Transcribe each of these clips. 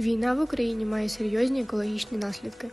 Війна в Україні має серйозні екологічні наслідки.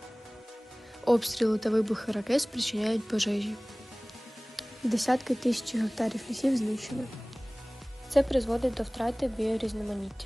Обстріли та вибухи ракет спричиняють пожежі. Десятки тисяч гектарів лісів знищено. Це призводить до втрати біорізноманіття.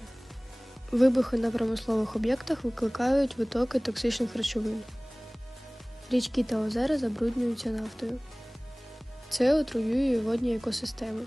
Вибухи на промислових об'єктах викликають витоки токсичних речовин. Річки та озера забруднюються нафтою. Це отруює водні екосистеми.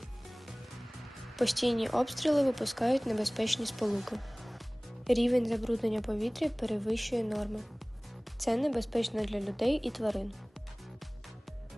Постійні обстріли випускають небезпечні сполуки. Рівень забруднення повітря перевищує норми. Це небезпечно для людей і тварин.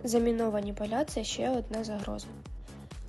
Заміновані поля це ще одна загроза.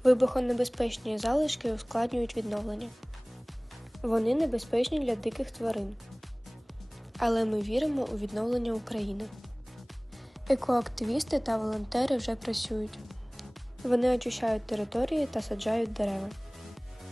Вибухонебезпечні залишки ускладнюють відновлення. Вони небезпечні для диких тварин. Але ми віримо у відновлення України. Екоактивісти та волонтери вже працюють. Вони очищають території та саджають дерева.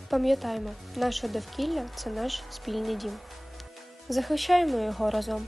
Пам'ятаймо, наше довкілля це наш спільний дім. Захищаємо його разом.